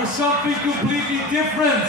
for something completely different.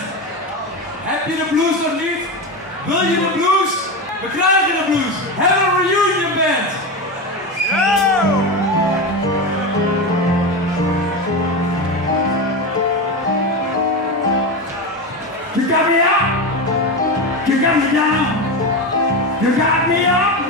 Happy je blues of niet? Wil je de blues? We krijgen de blues. Have a reunion band. Yo! You got me up. You got me down. You got me up.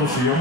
Rossium.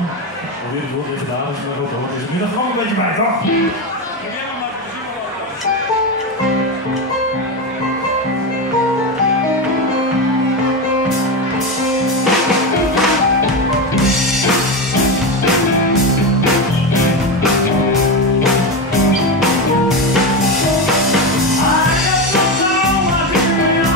Alweer het woord weer gedaan, maar ook hoort is er nu nog gewoon een beetje bij, toch?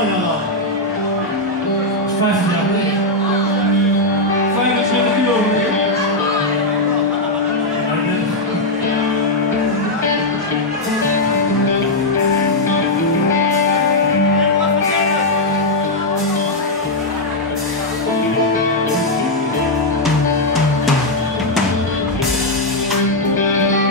Feuer. Ich weiß nicht, aber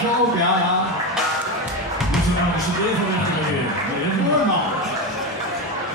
효야 이승환 씨 대선을 하게 되는 거예요.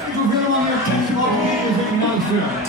이거 회로만의 캐치가 없는 게 생각났어요.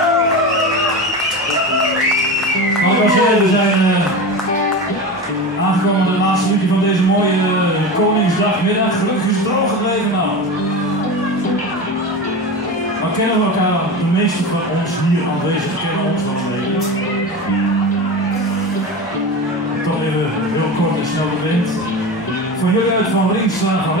sound.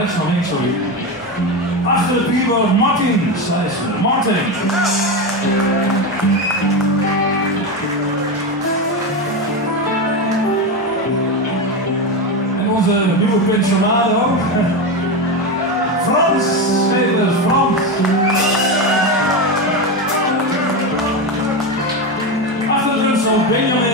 After people of Martin Martin.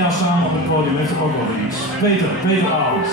Jaar samen op het podium heeft er ook wel iets. Peter, Peter Oud.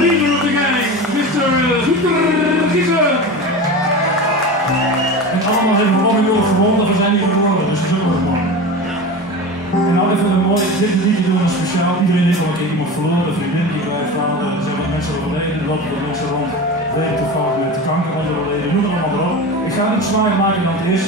Leader of the gang, Mr. Zoeter Giezer. En allemaal hebben we Wills gewonnen, we zijn niet geworden, dus is ook wel mooi. En nou even een mooi, dit liedje doen we speciaal. Iedereen heeft al een keer iemand verloren, een vriendin die bij vader, er zijn mensen overleden, er lopen wat mensen rond, weten toevallig met kanker overleden, noem het allemaal maar op. Ik ga het zwaarder maken dan het is,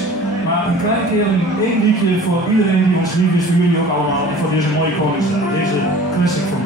maar een klein keer één liedje voor iedereen die ons lief is, voor jullie ook allemaal, voor deze mooie koningsdag, deze classic